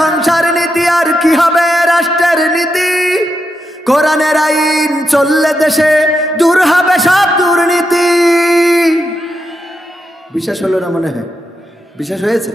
সংসার নীতি আর কি হবে রাষ্ট্রের নীতি? কোরআনের আইন চললে দেশে দূর হবে সব দুর্নীতি। বিশ্বাস হলো না মনে হয়? বিশ্বাস হয়েছে?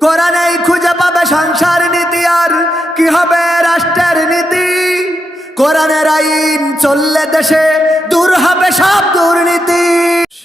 কোরআনেই খুঁজে পাবে সংসার নীতি আর কি হবে রাষ্ট্রের নীতি? কোরআনের আইন চললে দেশে দূর হবে সব দুর্নীতি।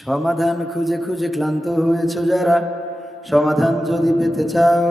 সমাধান খুঁজে খুঁজে ক্লান্ত হয়েছ যারা? সমাধান যদি পেতে চাও।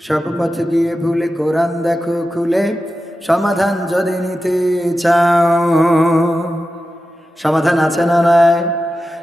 সব পথ গিয়ে ভুলে কোরআন দেখো খুলে, সমাধান যদি নিতে চাও। সমাধান আছে না নাই?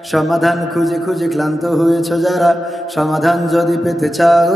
সমাধান খুঁজে খুঁজে ক্লান্ত হয়েছ যারা? সমাধান যদি পেতে চাও।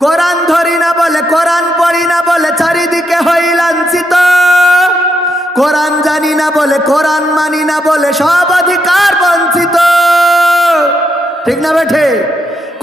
কোরআন ধরি না বলে, কোরআন পড়ি না বলে চারিদিকে হই লাঞ্ছিত। কোরআন জানি না বলে, কোরআন মানি না বলে সব অধিকার বঞ্চিত। ঠিক না বেঠে?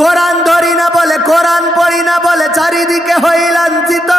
কোরআন ধরি না বলে, কোরআন পড়ি না বলে চারিদিকে হই লাঞ্ছিত।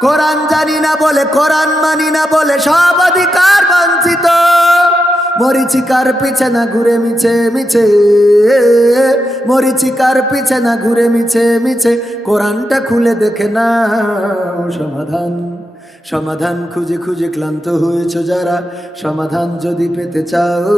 কোরআন জানি না বলে, কোরআন মানি না বলে সব অধিকার বঞ্চিত। মরিচিকার পিছে না ঘুরে মিছে মিছে। মরিচিকার পিছে না ঘুরে মিছে মিছে। কোরআনটা খুলে দেখে না সমাধান। সমাধান খুঁজে খুঁজে ক্লান্ত হয়েছ যারা। সমাধান যদি পেতে চাও,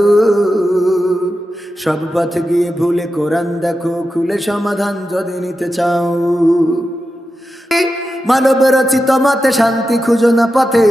সব পথ গিয়ে ভুলে কোরআন দেখো। খুলে সমাধান যদি নিতে চাও। মানব রচিত মাতে শান্তি খুঁজো না পথে।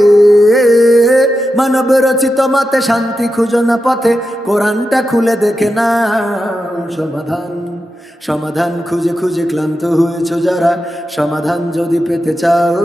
মানব রচিত মতে শান্তি খুঁজো না পথে। কোরআনটা খুলে দেখে না সমাধান। সমাধান খুঁজে খুঁজে ক্লান্ত হয়েছ যারা। সমাধান যদি পেতে চাও,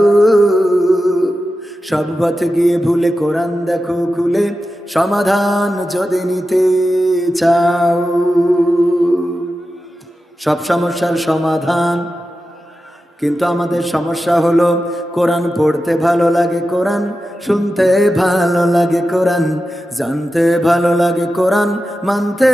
সব পথে গিয়ে ভুলে কোরআন দেখো খুলে। সমাধান যদি নিতে চাও, সব সমস্যার সমাধান কিন্তু আমাদের সমস্যা হলো, কোরআন পড়তে ভালো লাগে কোরআন, শুনতে ভালো লাগে কোরআন, জানতে ভালো লাগে কোরআন, মানতে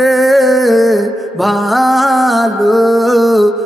ভালো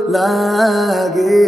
লাগে।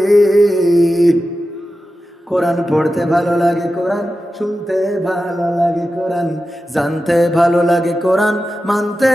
কোরআন পড়তে ভালো লাগে কোরআন, শুনতে ভালো লাগে কোরআন, জানতে ভালো লাগে কোরআন, মানতে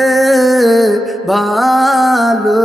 ভালো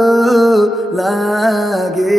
লাগে।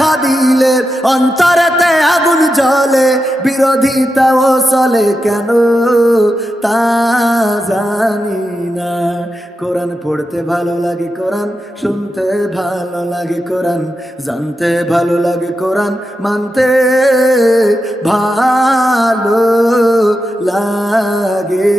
ব্যাখ্যা দিলে, অন্তরেতে আগুন জ্বলে বিরোধিতাও চলে কেন তা জানি না। কোরআন পড়তে ভালো লাগে কোরআন, শুনতে ভালো লাগে কোরআন, জানতে ভালো লাগে কোরআন, মানতে ভালো লাগে।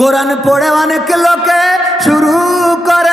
কোরআন পড়ে অনেক লোকে শুরু করে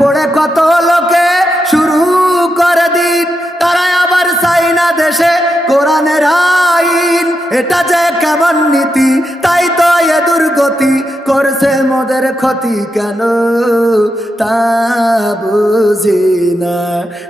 পড়ে কত লোকে শুরু করে দিন। তারা আবার চাই না দেশে কোরআনের আইন। এটা যে কেমন নীতি, তাই তো এ দুর্গতি। করছে মোদের ক্ষতি কেন? তা বুঝি না।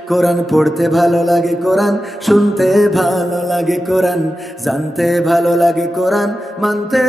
কোরআন পড়তে ভালো লাগে কোরআন, শুনতে ভালো লাগে কোরআন, জানতে ভালো লাগে কোরআন, মানতে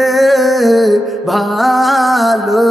ভালো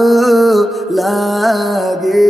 লাগে।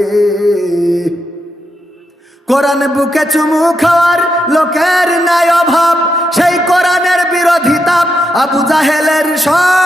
কোরআন বুকে চুমু খাওয়ার লোকের নাই অভাব, সেই কোরআনের বিরোধিতা আবু জাহেলের স্বভাব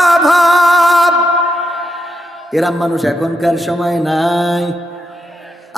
এরাম মানুষ এখনকার সময় নাই।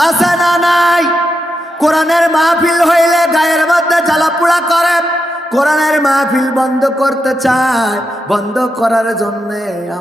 আসে না নাই? কোরআনের মাহফিল হইলে গায়ের মধ্যে জ্বালাপুড়া করে। কোরআনের মাহফিল বন্ধ করতে চায়। বন্ধ করার জন্য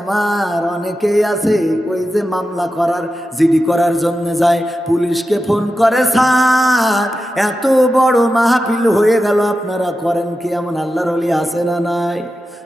আমার অনেকেই আছে, ওই যে মামলা করার, জিডি করার জন্য যায়। পুলিশকে ফোন করে, স্যার, এত বড় মাহফিল হয়ে গেল, আপনারা করেন কি? এমন আল্লাহর অলি আছে না নাই?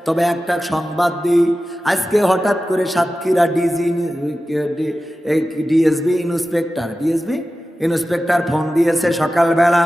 তবে একটা সংবাদ দিই, আজকে হঠাৎ করে Satkhira DG DSB inspector DSB inspector phone দিয়েছে সকালবেলা।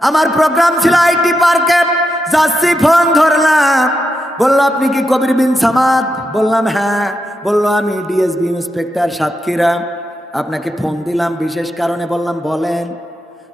আমার প্রোগ্রাম ছিল আইটি পার্কে যাচ্ছি, ফোন ধরলাম। বলল, আপনি কি কবির বিন সামাদ? বললাম হ্যাঁ। বলল, আমি ডিএসবি ইন্সপেক্টর সাতক্ষীরা। আপনাকে ফোন দিলাম, বিশেষ কারণে বললাম, বলেন।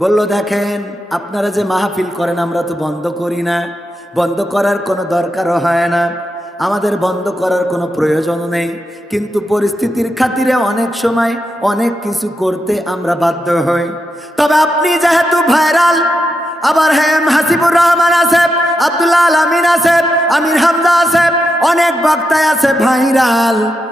বলল, দেখেন, আপনারা যে মাহফিল করেন, আমরা তো বন্ধ করি না। বন্ধ করার কোনো দরকারও হয় না। আমাদের বন্ধ করার কোনো প্রয়োজন নেই। কিন্তু পরিস্থিতির খাতিরে অনেক সময় অনেক কিছু করতে আমরা বাধ্য হই। তবে আপনি যেহেতু ভাইরাল আবার হেম হাসিবুর রহমান আছে, আব্দুল্লাহ আমিন আছে, আমির হামদা আছে, অনেক বক্তায় আছে ভাইরাল।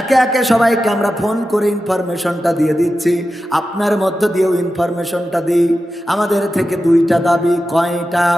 একে একে সবাইকে আমরা ফোন করে ইনফরমেশনটা দিয়ে দিচ্ছি। আপনার মধ্য দিয়েও ইনফরমেশনটা দিই। আমাদের থেকে দুইটা দাবি, কয়টা?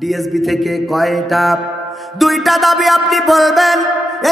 ডিএসবি থেকে কয়টা? দুইটা দাবি আপনি বলবেন,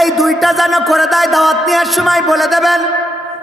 এই দুইটা যেন করে দেয় দাওয়াত নেওয়ার সময় বলে দেবেন,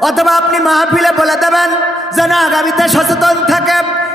অথবা আপনি মাহফিলে বলে দেবেন, যেন আগামীতে সচেতন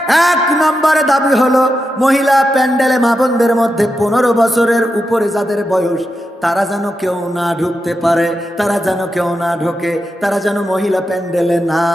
এক নম্বরে দাবি হলো, মহিলা প্যান্ডেলে মা বোনদের মধ্যে পনেরো বছরের উপরে যাদের বয়স, তারা যেন কেউ না ঢুকতে পারে, তারা যেন কেউ না ঢোকে, তারা যেন মহিলা প্যান্ডেলে না।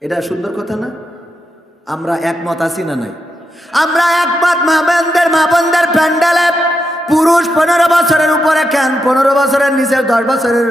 এটা সুন্দর কথা না? আমরা একমত আছি না নাই? আমরা একমত মা বোনদের মা বোনদের প্যান্ডেলে পুরুষ পনেরো বছরের উপরে কেন? পনেরো বছরের নিচে দশ বছরের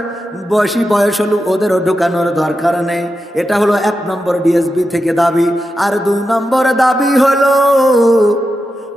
বয়সী বয়স হলো ওদেরও ঢুকানোর দরকার নেই। এটা হলো এক নম্বর ডিএসবি থেকে দাবি। আর দুই নম্বর দাবি হলো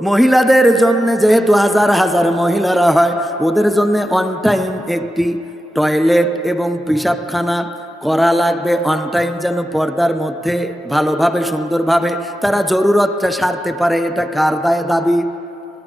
মহিলাদের জন্য যেহেতু হাজার হাজার মহিলারা হয়, ওদের জন্য অন টাইম একটি টয়লেট এবং পিসাবখানা করা লাগবে। অন টাইম যেন পর্দার মধ্যে ভালোভাবে, সুন্দরভাবে তারা জরুরতটা সারতে পারে, এটা কার দায় দাবি?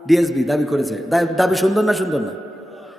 ডিএসবি দাবি করেছে। দাবি- সুন্দর না সুন্দর না?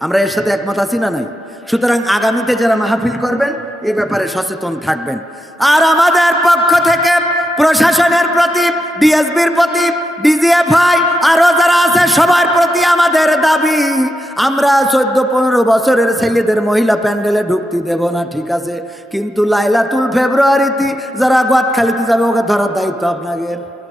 আমরা এর সাথে একমত আছি না নাই? সুতরাং আগামীতে যারা মাহফিল করবেন এই ব্যাপারে সচেতন থাকবেন। আর আমাদের পক্ষ থেকে প্রশাসনের প্রতি, ডিএসবির প্রতি, ডিজিএফআই আরও যারা আছে, সবার প্রতি আমাদের দাবি, আমরা চোদ্দ পনেরো বছরের ছেলেদের মহিলা প্যান্ডেলে ঢুকতে দেব না, ঠিক আছে? কিন্তু লাইলাতুল ফেব্রুয়ারিতে যারা গোয়াতখালিতে যাবে, ওকে ধরার দায়িত্ব আপনাদের।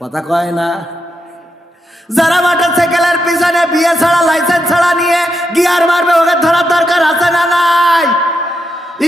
কথা কয় না? যারা মোটর সাইকেলের পিছনে বিয়ে ছাড়া লাইসেন্স ছাড়া নিয়ে গিয়ার মারবে, ওকে ধরার দরকার আছে না নাই?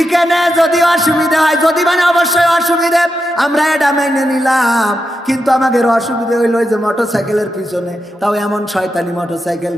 এখানে যদি অসুবিধা হয়, যদি মানে অবশ্যই অসুবিধে, আমরা এটা মেনে নিলাম। কিন্তু আমাদের অসুবিধে হইল যে মোটর সাইকেলের পিছনে। তাও এমন শয়তানি মোটর সাইকেল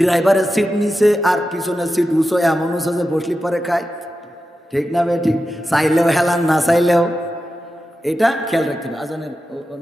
ড্রাইভারের সিট নিচে আর পিছনের সিট উঁচো, এমন উঁচো যে বসলি পরে খায়। ঠিক না বে, ঠিক? চাইলেও হেলান, না চাইলেও এটা খেয়াল রাখতে হবে। আজানের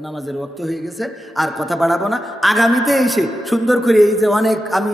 নামাজের ওক্ত হয়ে গেছে, আর কথা বাড়াবো না। আগামীতে এসে সুন্দর করে এই যে অনেক আমি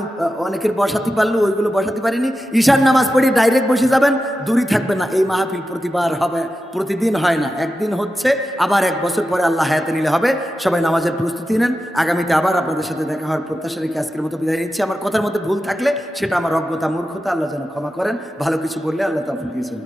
অনেকের বসাতে পারল ওইগুলো বসাতে পারিনি। ঈশান নামাজ পড়ে ডাইরেক্ট বসে যাবেন, দূরই থাকবে না। এই মাহফিল প্রতিবার হবে, প্রতিদিন হয় না। একদিন হচ্ছে, আবার এক বছর পরে আল্লাহ হায়াতে নিলে হবে। সবাই নামাজের প্রস্তুতি নেন। আগামীতে আবার আপনাদের সাথে দেখা হওয়ার প্রত্যাশা রেখে আজকের মতো বিদায় নিচ্ছি। আমার কথার মধ্যে ভুল থাকলে সেটা আমার অজ্ঞতা মূর্খতা, আল্লাহ যেন ক্ষমা করেন। ভালো কিছু বললে আল্লাহ তফিক দিয়েছেন।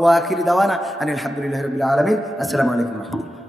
ও আখিরি দাওয়ানা আনিল আলহামদুলিল্লাহ রবিল আলমিন। আসসালামু আলাইকুম রহমতুল্লাহ।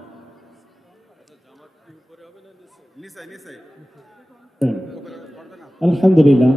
আলহামদুলিল্লাহ।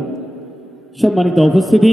সম্মানিত উপস্থিতি।